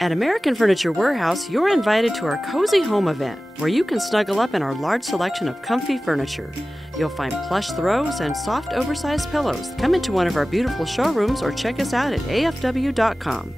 At American Furniture Warehouse, you're invited to our Cozy Home event, where you can snuggle up in our large selection of comfy furniture. You'll find plush throws and soft, oversized pillows. Come into one of our beautiful showrooms or check us out at afw.com.